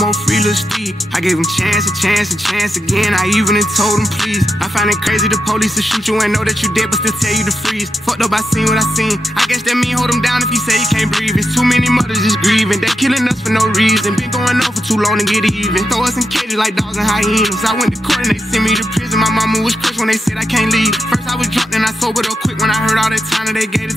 more free little Steve. I gave him chance, a chance, a chance again. I even told him please. I find it crazy the police to shoot you and know that you dead, but still tell you to freeze. Fucked up, I seen what I seen. I guess that mean hold him down if he say he can't breathe. It's too many mothers just grieving. They killing us for no reason. Been going on for too long to get even. Throw us in cages like dogs and hyenas. I went to court and they sent me to prison. My mama was crushed when they said I can't leave. First I was drunk, then I sobered up quick when I heard all that time that they gave to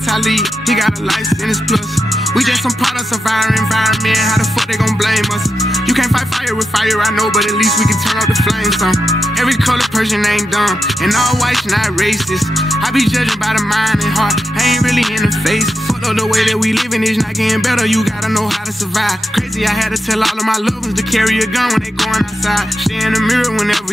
Talib. He got a life sentence plus. We just some products of our environment. How the fuck they gon' blame us? You can't fight fire with fire, I know, but at least we can turn off the flames some. Every color person ain't dumb, and all whites not racist. I be judging by the mind and heart, I ain't really in the face. Fuck up the way that we living is not getting better, you gotta know how to survive. Crazy, I had to tell all of my loved ones to carry a gun when they going outside. Stay in the mirror whenever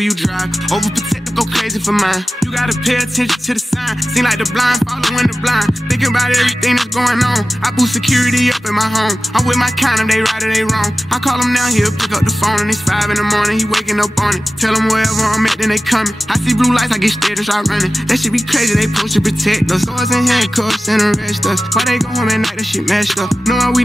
you drive. Overprotective, go crazy for mine. You gotta pay attention to the sign. Seem like the blind following the blind. Thinking about everything that's going on. I boost security up in my home. I'm with my kind of they right or they wrong. I call him now, he'll pick up the phone and it's five in the morning. He waking up on it. Tell him wherever I'm at, then they coming. I see blue lights, I get scared and start running. That shit be crazy, they supposed to protect us. Swords and handcuffs and arrest us. Why they go home at night, that shit messed up. Knowing we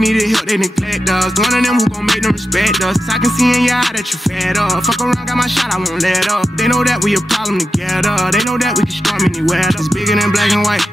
needed help, they neglect us. One of them who gon' make them respect us. I can see in your eye that you fed up. Fuck around, got my shot, I won't let up. They know that we a problem together. They know that we can storm anywhere. It's bigger than black and white.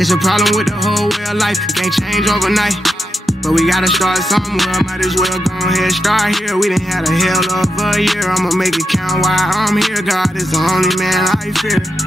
It's a problem with the whole way of life. Can't change overnight. But we gotta start somewhere. Might as well go ahead, start here. We done had a hell of a year. I'ma make it count while I'm here. God is the only man I fear.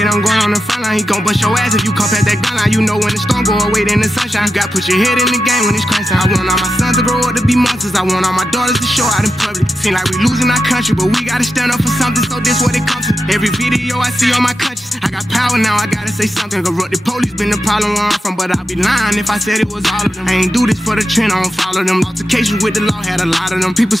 I'm going on the front line. He gon' bust your ass if you come past that gun line. You know when the storm go away, then the sunshine. You got put your head in the game when it's crunch time. I want all my sons to grow up to be monsters. I want all my daughters to show out in public. Seem like we losing our country, but we gotta stand up for something. So this what it comes to. Every video I see on my I got power now. I gotta say something. Corrupt the police been the problem where I'm from, but I'd be lying if I said it was all of them. I ain't do this for the trend, I don't follow them. Altercations with the law had a lot of them. People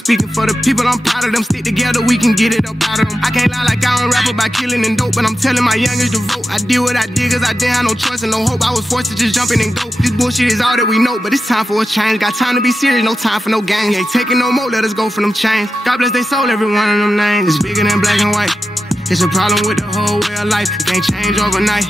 speaking for the people, I'm proud of them. Stick together, we can get it up out of them. I can't lie like I don't rap about killing and dope, but I'm telling my youngest to vote. I did what I did cause I didn't have no choice and no hope. I was forced to just jump in and go. This bullshit is all that we know, but it's time for a change. Got time to be serious, no time for no games. Ain't taking no more, let us go for them chains. God bless they soul, every one of them names. It's bigger than black and white. It's a problem with the whole way of life. It can't change overnight.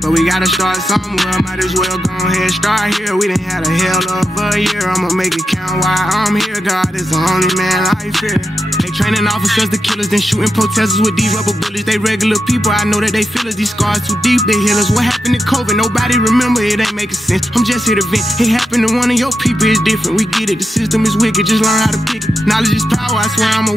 But we gotta start somewhere. Might as well go ahead, start here. We done had a hell of a year. I'ma make it count while I'm here. God is the only man I fear. Training officers, the killers, then shooting protesters with these rubber bullets. They regular people, I know that they feel us. These scars too deep, they heal us. What happened to COVID? Nobody remember, it ain't making sense. I'm just here to vent. It happened to one of your people, it's different. We get it, the system is wicked, just learn how to pick it. Knowledge is power, I swear I'm a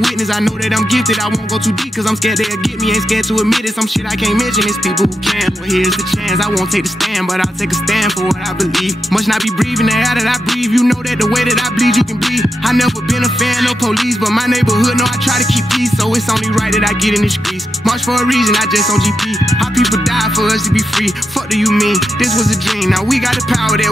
witness. I know that I'm gifted, I won't go too deep, cause I'm scared they'll get me. Ain't scared to admit it, some shit I can't mention. It's people who can. Well, here's the chance, I won't take the stand, but I'll take a stand for what I believe. Must not be breathing the air that I breathe. You know that the way that I bleed, you can bleed. I never been a fan of police, but my neighborhood know I try to keep peace, so it's only right that I get in the streets. March for a reason, I just on GP. How people die for us to be free. Fuck do you mean? This was a dream. Now we got the power that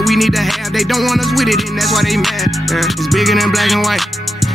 we need to have. They don't want us with it, and that's why they mad. Yeah, it's bigger than black and white.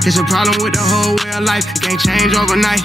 It's a problem with the whole way of life. It can't change overnight.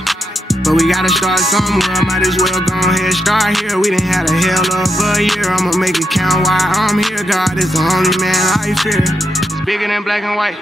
But we gotta start somewhere. Might as well go ahead, start here. We done had a hell of a year. I'ma make it count while I'm here. God is the only man I fear. It's bigger than black and white.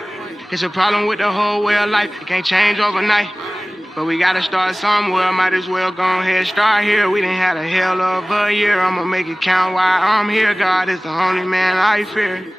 It's a problem with the whole way of life. It can't change overnight. But we gotta start somewhere. Might as well go ahead, start here. We didn't had a hell of a year. I'ma make it count while I'm here. God is the only man I fear.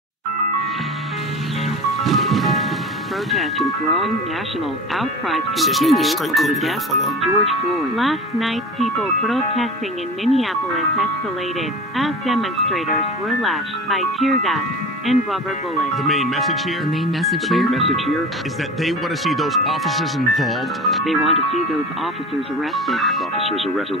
Protests and growing national outcries Shit, continue over the death of George Floyd. Last night, people protesting in Minneapolis escalated as demonstrators were lashed by tear gas and rubber bullets. The main message here The main message The main message here, is that they want to see those officers involved. they want to see those officers arrested. Officers arrested.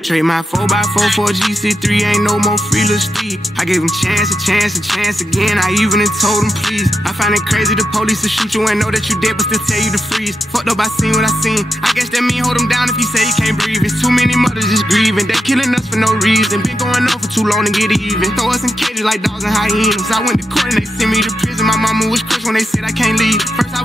Trade my 4x4 for a GC3, ain't no more free little Steve. I gave him chance, a chance, a chance again. I even told him please. I find it crazy the police to shoot you and know that you dead, but still tell you to freeze. Fucked up, I seen what I seen. I guess that mean hold him down if he say he can't breathe. It's too many mothers just grieving. They killing us for no reason. Been going on for too long to get even. Throw us in cages like dogs and hyenas. I went to court and they sent me to prison. My mama was crushed when they said I can't leave. First I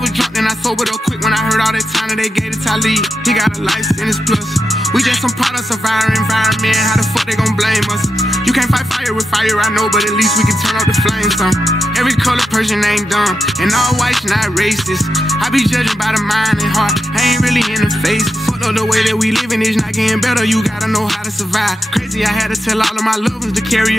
was drunk, then I sobered up quick when I heard all that time that they gave to Talib. He got a life sentence plus. We just some products of our environment. How the fuck they gon' blame us? You can't fight fire with fire, I know, but at least we can turn off the flames some. Every color person ain't dumb, and all whites not racist. I be judging by the mind and heart. I ain't really in the face. Fuck up the way that we living is not getting better. You gotta know how to survive. Crazy, I had to tell all of my loved ones to carry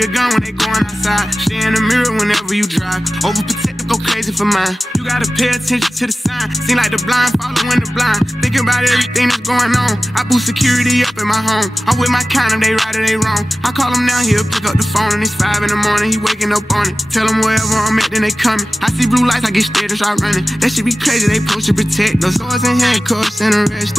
a gun when they going outside. Stay in the mirror whenever you drive. Overprotective, go crazy for mine. You gotta pay attention to the sign. Seem like the blind following the blind. Thinking about everything that's going on. I boost security up in my home. I'm with my kind of they right or they wrong. I call him now, he'll pick up the phone and it's five in the morning. He waking up on it. Tell him wherever I'm at, then they coming. I see blue lights, I get scared and start running. That shit be crazy, they supposed to protect us. Swords and handcuffs and arrest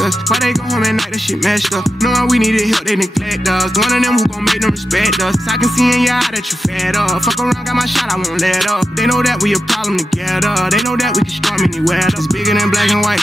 us. Why they go home at night, that shit messed up. Knowing we needed help, they neglect us. One of them who gon' make them respect us. I can see in your eye that you fed up. Fuck around, got my shot, I won't let up. They know that we a problem together. They know that we can storm anywhere. It's bigger than black and white.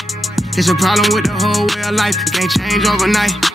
It's a problem with the whole way of life. It can't change overnight.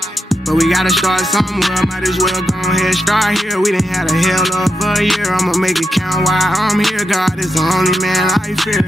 But we gotta start somewhere, might as well go ahead, start here. We done had a hell of a year, I'ma make it count while I'm here. God is the only man I fear.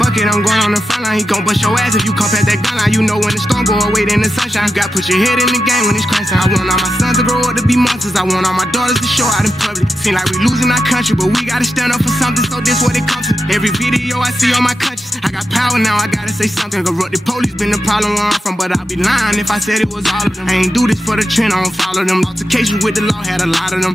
Fuck it, I'm going on the front line. He gon' bust your ass if you come past that gun line. You know when the storm go away, then the sunshine. You got put your head in the game when it's time. I want all my sons to grow up to be monsters. I want all my daughters to show out in public. Seem like we losing our country, but we gotta stand up for something. So this what it comes to. Every video I see on my conscience, I got power now. I gotta say something. Corrupt the police been the problem where I'm from, but I'd be lying if I said it was all of them. I ain't do this for the trend, I don't follow them. Altercations with the law had a lot of them.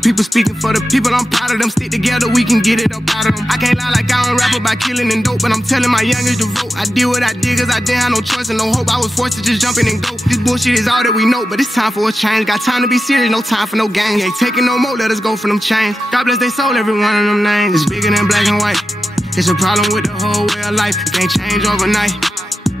People speaking for the people, I'm proud of them. Stick together, we can get it up out of them. I can't lie like I don't rap about killing and dope, but I'm telling my youngest to vote. I did what I did cause I didn't have no choice and no hope. I was forced to just jump in and go. This bullshit is all that we know, but it's time for a change. Got time to be serious, no time for no games. Ain't taking no more, let us go for them chains. God bless they soul, every one of them names. It's bigger than black and white. It's a problem with the whole way of life. It can't change overnight.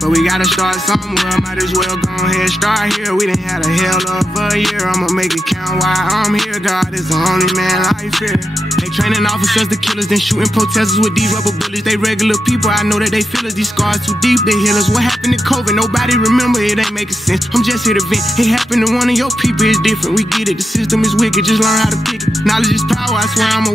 But we gotta start somewhere, might as well go ahead, start here. We done had a hell of a year, I'ma make it count while I'm here. God is the only man I fear. They training officers, the killers, then shooting protesters with these rubber bullets. They regular people, I know that they feel us. These scars too deep, they heal us. What happened to COVID? Nobody remember, it ain't making sense. I'm just here to vent. It happened to one of your people, it's different. We get it, the system is wicked, just learn how to pick it. Knowledge is power, I swear I'm a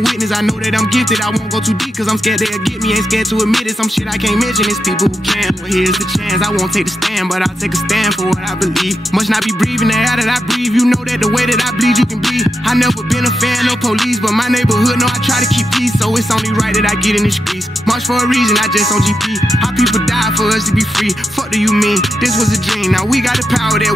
witness. I know that I'm gifted, I won't go too deep, cause I'm scared they'll get me. Ain't scared to admit it, some shit I can't mention. It's people who can. Well, here's the chance, I won't take the stand, but I'll take a stand for what I believe. Must not be breathing the air that I breathe. You know that the way that I bleed, you can breathe. I never been a fan of police, but my neighborhood know I try to keep peace, so it's only right that I get in the streets. March for a reason, I just on GP. How people die for us to be free. Fuck do you mean? This was a dream. Now we got the power that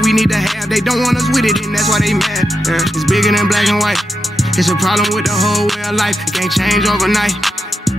we need to have. They don't want us with it, and that's why they mad. Yeah, it's bigger than black and white. It's a problem with the whole way of life. It can't change overnight.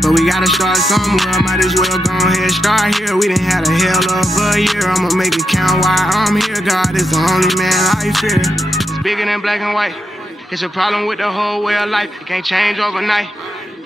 But we gotta start somewhere, might as well go ahead, start here. We done had a hell of a year, I'ma make it count while I'm here. God is the only man I fear. It's bigger than black and white. It's a problem with the whole way of life, it can't change overnight.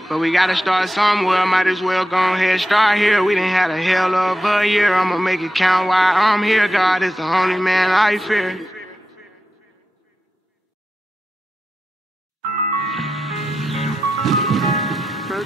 But we gotta start somewhere, might as well go ahead, start here. We didn't had a hell of a year, I'ma make it count while I'm here. God is the only man I fear.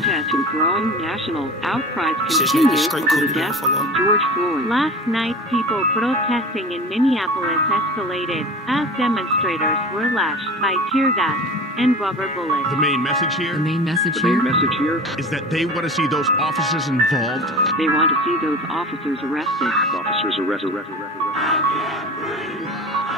Protests and growing national outcries continue over the death of. George Floyd. Last night, people protesting in Minneapolis escalated as demonstrators were lashed by tear gas and rubber bullets. The main message here The main message The main message here, is that they want to see those officers involved They want to see those officers arrested. officers arrested. arrested, arrested, arrested.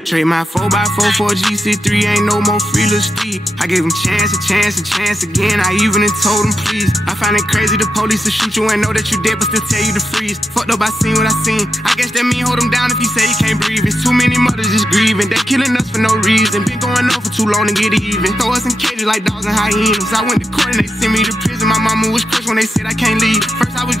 Trade my 4x4 for a GC3, ain't no more free little Steve. I gave him chance, a chance, a chance again. I even told him please. I find it crazy the police to shoot you and know that you dead, but still tell you to freeze. Fucked up, I seen what I seen. I guess that mean hold him down if he say he can't breathe. It's too many mothers just grieving. They killing us for no reason. Been going on for too long to get even. Throw us in cages like dogs and hyenas. I went to court and they sent me to prison. My mama was crushed when they said I can't leave. First I was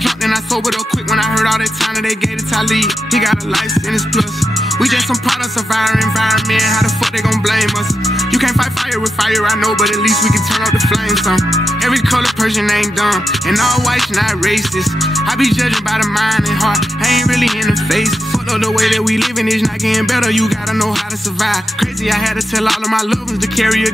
drunk, then I sobered up quick when I heard all that time that they gave it to Talib. He got a life sentence plus. We just some products of our environment. How the fuck they gon' blame us? You can't fight fire with fire, I know, but at least we can turn off the flames some. Every color person ain't dumb, and all whites not racist. I be judging by the mind and heart. I ain't really in the face. The way that we living is not getting better. You gotta know how to survive. Crazy, I had to tell all of my loved ones to carry a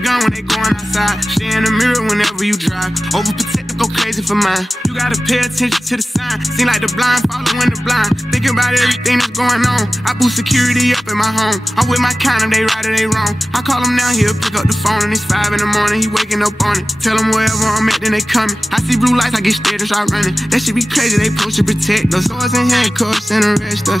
gun when they going outside. Stay in the mirror whenever you drive. Overprotective, go crazy for mine. You gotta pay attention to the sign. Seem like the blind following the blind. Thinking about everything that's going on. I boost security up in my home. I'm with my kind of they right or they wrong. I call him now, he'll pick up the phone and it's five in the morning. He waking up on it. Tell him wherever I'm at, then they coming. I see blue lights, I get scared and start running. That should be crazy, they supposed to protect us. Swords and handcuffs and arrest us.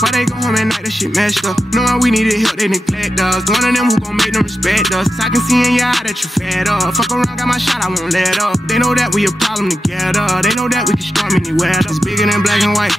Why they go home at night, that shit messed up. Knowing we needed help, they neglect us. One of them who gon' make them respect us. I can see in your eye that you fed up. Fuck around, got my shot, I won't let up. They know that we a problem together. They know that we can storm anywhere. It's bigger than black and white.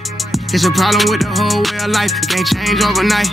It's a problem with the whole way of life. It can't change overnight.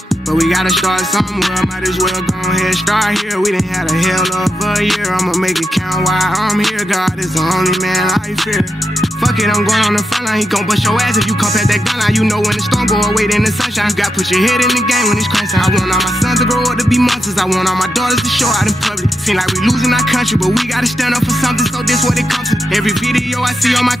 But we gotta start somewhere. Might as well go ahead, start here. We done had a hell of a year. I'ma make it count while I'm here. God is the only man I fear. Fuck it, I'm going on the front line. He gon' bust your ass if you come past that gun line. You know when the storm go away, then the sunshine. You got put your head in the game when it's time. I want all my sons to grow up to be monsters. I want all my daughters to show out in public. Seem like we losing our country, but we gotta stand up for something. So this what it comes to. Every video I see on my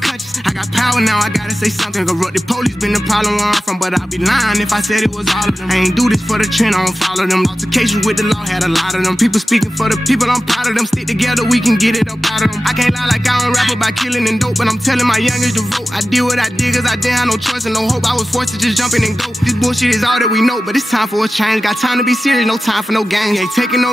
conscience, I got power now. I gotta say something. Corrupt the police been the problem where I'm from, but I'd be lying if I said it was all of them. I ain't do this for the trend, I don't follow them. Altercations with the law had a lot of them. People speaking for the people, I'm proud of them. Stick together, we can get it up out of them. I can't lie like I don't rap about killing and dope, but I'm telling my youngest to vote. I did what I did cause I didn't have no choice and no hope. I was forced to just jump in and go. This bullshit is all that we know, but it's time for a change. Got time to be serious, no time for no gang. Ain't taking no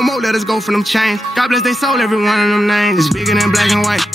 more, let us go for them chains. God bless they soul, every one of them names. It's bigger than black and white.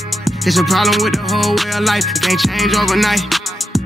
It's a problem with the whole way of life. It can't change overnight.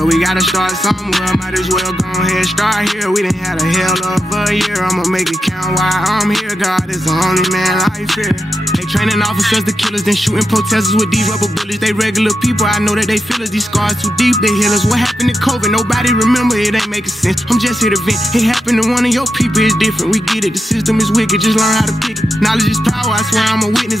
But we gotta start somewhere. Might as well go ahead, start here. We done had a hell of a year. I'ma make it count while I'm here. God is the only man I fear. They training officers, the killers, then shooting protesters with these rubber bullets. They regular people, I know that they feel us. These scars too deep, they heal us. What happened to COVID? Nobody remember, it ain't making sense. I'm just here to vent. It happened to one of your people, it's different. We get it, the system is wicked, just learn how to pick it. Knowledge is power, I swear I'm a witness.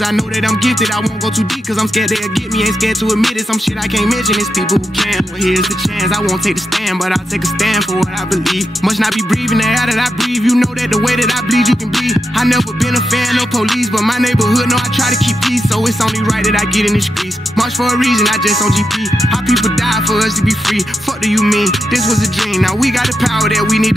I know that I'm gifted, I won't go too deep, cause I'm scared they'll get me. Ain't scared to admit it, some shit I can't mention. It's people who can. Well, here's the chance, I won't take the stand, but I'll take a stand for what I believe. Must not be breathing the air that I breathe. You know that the way that I bleed, you can bleed. I never been a fan of police, but my neighborhood know I try to keep peace. So it's only right that I get in the streets. March for a reason, I just on GP. How people die for us to be free. Fuck do you mean? This was a dream. Now we got the power that we need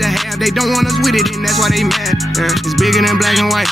to have. They don't want us with it, and that's why they mad. Yeah. It's bigger than black and white.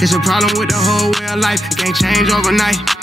It's a problem with the whole way of life. It can't change overnight.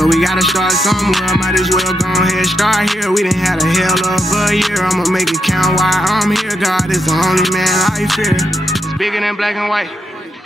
But we gotta start somewhere. Might as well go ahead, start here. We done had a hell of a year. I'ma make it count while I'm here. God is the only man I fear. It's bigger than black and white.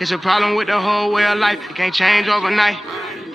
It's a problem with the whole way of life. It can't change overnight.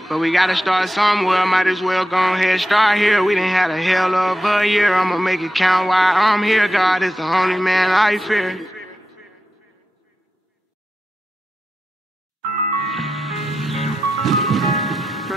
But we gotta start somewhere. Might as well go ahead, start here. We done had a hell of a year. I'ma make it count while I'm here. God is the only man I fear.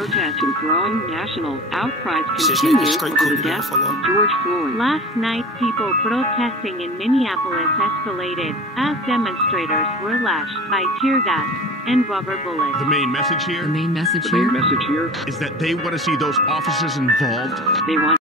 Protests and growing national outcries Shit, continue over the death of. George Floyd. Last night, people protesting in Minneapolis escalated as demonstrators were lashed by tear gas and rubber bullets. The main message here. The here main message The main message here is that they want to see those officers involved They want